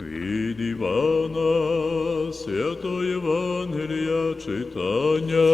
Від Івана Святого Євангелія читання.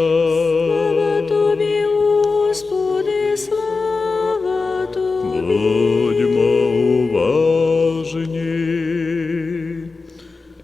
Слава тобі, Господи, слава тобі. Будьмо уважні.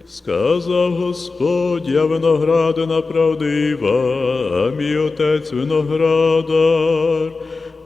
Сказав Господь, я виноградина правдива, а мій отець виноградар.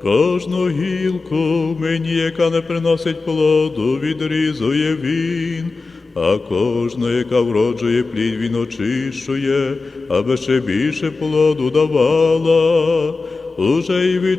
Кожну гілку мені, яка не приносить плоду, відрізує він, а кожну, яка вроджує плід, він очищує, аби ще більше плоду давала. Уже й ви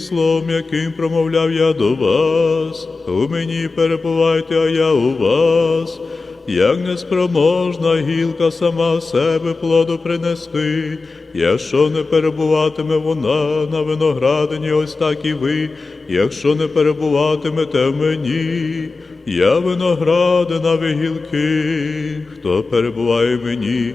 словом, яким промовляв я до вас, у мені перебувайте, а я у вас, як неспроможна гілка сама себе плоду принести, якщо не перебуватиме вона на виноградині, ось так і ви, якщо не перебуватимете в мені, я виноградина вигілки, хто перебуває в мені,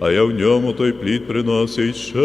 а я в ньому той плід приносить щедро.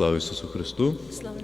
Слава Ісусу Христу! Слава.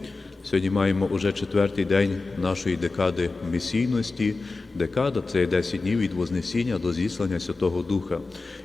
Сьогодні маємо уже четвертий день нашої декади місійності. Декада це є 10 днів від Вознесіння до зіслання Святого Духа.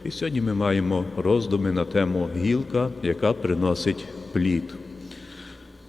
І сьогодні ми маємо роздуми на тему гілка, яка приносить плід.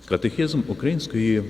Катехизм Української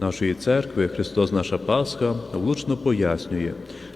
нашої церкви Христос наша Пасха влучно пояснює,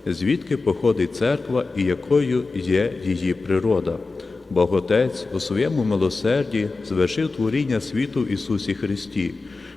звідки походить церква і якою є її природа. Бог Отець у своєму милосерді звершив творіння світу в Ісусі Христі.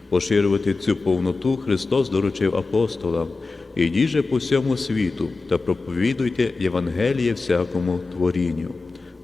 Поширювати цю повноту Христос доручив апостолам. Ідіть же по всьому світу та проповідуйте Євангеліє всякому творінню.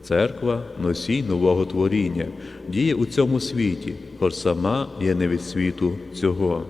Церква носій нового творіння, діє у цьому світі, хоч сама є не від світу цього.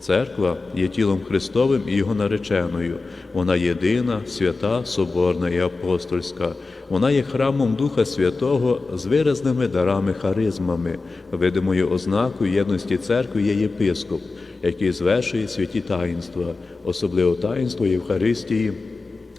Церква є тілом Христовим і Його нареченою. Вона єдина, свята, соборна і апостольська. Вона є храмом Духа Святого з виразними дарами харизмами. Видимою ознакою єдності церкви є єпископ, який звершує святі таїнства, особливо таїнство Євхаристії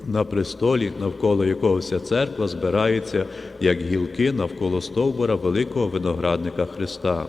на престолі, навколо якого вся церква збирається, як гілки навколо стовбура великого виноградника Христа.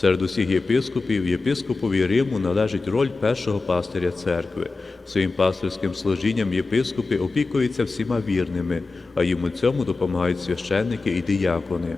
Серед усіх єпископів єпископові Риму належить роль першого пастиря церкви. Своїм пастирським служінням єпископи опікуються всіма вірними, а йому цьому допомагають священники і діякони.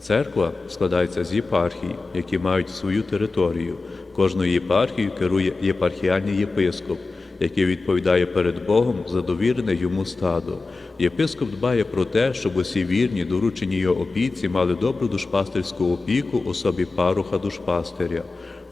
Церква складається з єпархій, які мають свою територію. Кожною єпархією керує єпархіальний єпископ який відповідає перед Богом за довірене йому стадо. Єпископ дбає про те, щоб усі вірні, доручені його опіці, мали добру душпастерську опіку особі паруха душпастиря.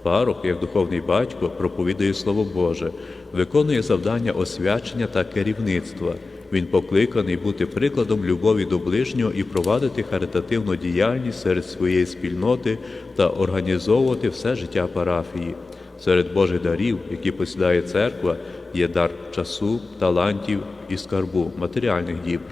Парух, як духовний батько, проповідує Слово Боже, виконує завдання освячення та керівництва. Він покликаний бути прикладом любові до ближнього і провадити харитативну діяльність серед своєї спільноти та організовувати все життя парафії. Серед Божих дарів, які посідає церква, є дар часу, талантів і скарбу, матеріальних дібр.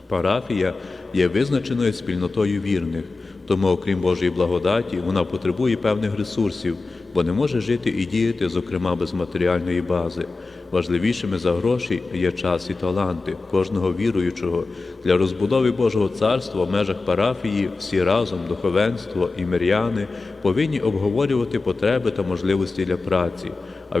Парафія є визначеною спільнотою вірних, тому, окрім Божої благодаті, вона потребує певних ресурсів, бо не може жити і діяти, зокрема, без матеріальної бази. Важливішими за гроші є час і таланти кожного віруючого для розбудови Божого царства в межах парафії всі разом, духовенство і миряни повинні обговорювати потреби та можливості для праці, а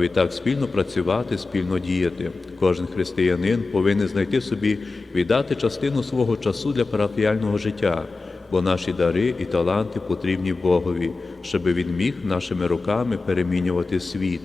відтак спільно працювати, спільно діяти. Кожен християнин повинен знайти собі віддати частину свого часу для парафіального життя, бо наші дари і таланти потрібні Богові, щоб він міг нашими руками перемінювати світ.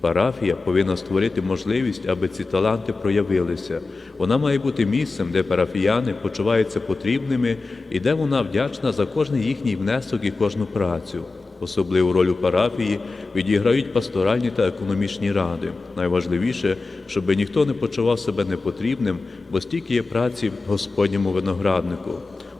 Парафія повинна створити можливість, аби ці таланти проявилися. Вона має бути місцем, де парафіяни почуваються потрібними і де вона вдячна за кожний їхній внесок і кожну працю. Особливу роль у парафії відіграють пасторальні та економічні ради. Найважливіше, щоб ніхто не почував себе непотрібним, бо стільки є праці Господньому винограднику.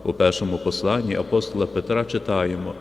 У першому посланні апостола Петра читаємо.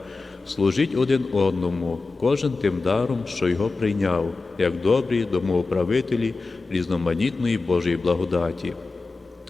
Служіть один одному, кожен тим даром, що його прийняв, як добрі домоуправителі різноманітної Божої благодаті.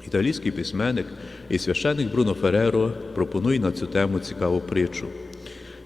Італійський письменник і священник Бруно Фереро пропонує на цю тему цікаву притчу.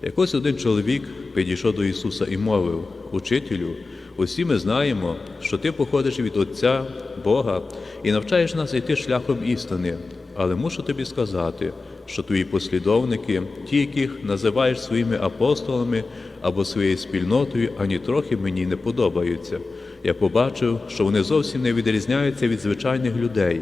Якось один чоловік підійшов до Ісуса і мовив: Учителю, усі ми знаємо, що ти походиш від Отця Бога і навчаєш нас йти шляхом істини. Але мушу тобі сказати, що твої послідовники, ті, яких називаєш своїми апостолами або своєю спільнотою, ані трохи мені не подобаються. Я побачив, що вони зовсім не відрізняються від звичайних людей.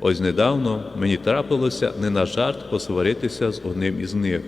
Ось недавно мені трапилося не на жарт посваритися з одним із них.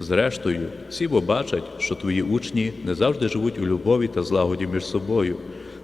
Зрештою, всі бо бачать, що твої учні не завжди живуть у любові та злагоді між собою.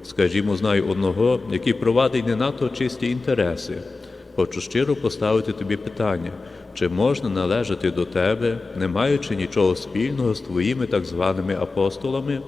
Скажімо, знаю одного, який провадить не надто чисті інтереси. Хочу щиро поставити тобі питання, чи можна належати до тебе, не маючи нічого спільного з твоїми так званими апостолами?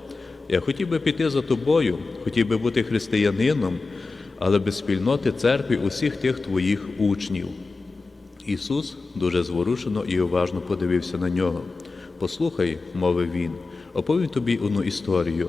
Я хотів би піти за тобою, хотів би бути християнином, але без спільноти церкви усіх тих твоїх учнів. Ісус дуже зворушено і уважно подивився на нього. Послухай, мовив він, оповім тобі одну історію.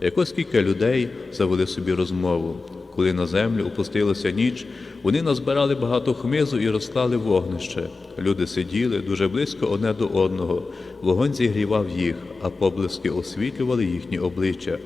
Якось кілька людей завели собі розмову. Коли на землю опустилася ніч, вони назбирали багато хмизу і розклали вогнище. Люди сиділи дуже близько одне до одного. Вогонь зігрівав їх, а поблиски освітлювали їхні обличчя.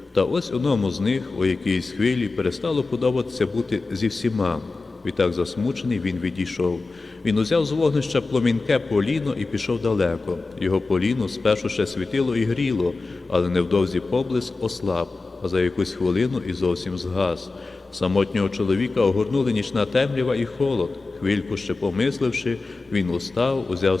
Та ось одному з них у якійсь хвилі перестало подобатися бути зі всіма. Відтак засмучений він відійшов. Він узяв з вогнища пломінке поліно і пішов далеко. Його поліно спершу ще світило і гріло, але невдовзі поблиск ослаб, а за якусь хвилину і зовсім згас. Самотнього чоловіка огорнули нічна темрява і холод. Хвильку ще помисливши, він устав, узяв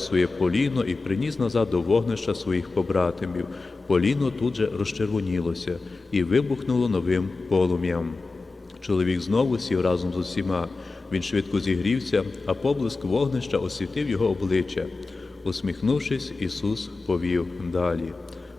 своє поліно і приніс назад до вогнища своїх побратимів. Поліно тут же розчервонілося і вибухнуло новим полум'ям. Чоловік знову сів разом з усіма. Він швидко зігрівся, а поблиск вогнища освітив його обличчя. Усміхнувшись, Ісус повів далі.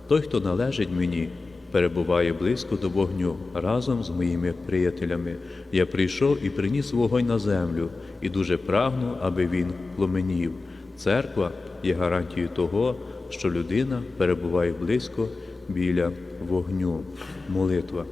Той, хто належить мені, перебуває близько до вогню разом з моїми приятелями. Я прийшов і приніс вогонь на землю, і дуже прагну, аби він пломенів. Церква є гарантією того, що людина перебуває близько біля вогню. Молитва.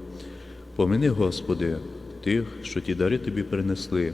Помини, Господи, тих, що ті дари тобі принесли,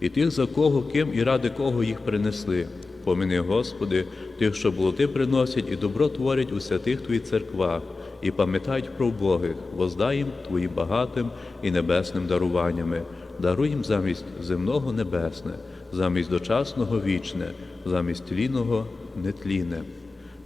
і тих, за кого, ким і ради кого їх принесли. Помини, Господи, тих, що блоти приносять і добро творять у святих Твоїх церквах, і пам'ятають про убогих, воздай їм Твоїм багатим і небесним даруваннями, даруй їм замість земного небесне, замість дочасного вічне, замість тлінного нетліне.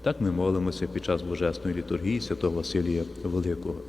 Так ми молимося під час Божесної літургії святого Василія Великого.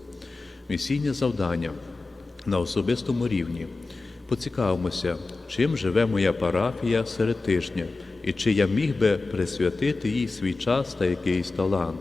Місійне завдання на особистому рівні. Поцікавимося, чим живе моя парафія серед тижня, і чи я міг би присвятити їй свій час та якийсь талант.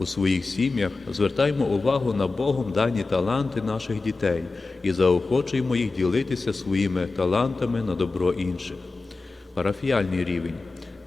У своїх сім'ях звертаємо увагу на Богом дані таланти наших дітей і заохочуємо їх ділитися своїми талантами на добро інших. Парафіальний рівень.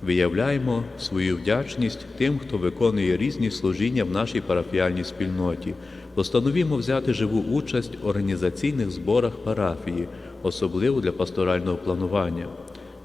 Виявляємо свою вдячність тим, хто виконує різні служіння в нашій парафіальній спільноті. Постановімо взяти живу участь в організаційних зборах парафії, особливо для пасторального планування.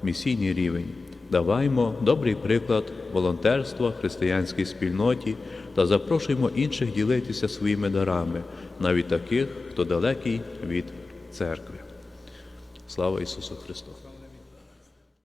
Місійний рівень. Даваймо добрий приклад волонтерства християнській спільноті та запрошуємо інших ділитися своїми дарами, навіть таких, хто далекий від церкви. Слава Ісусу Христу!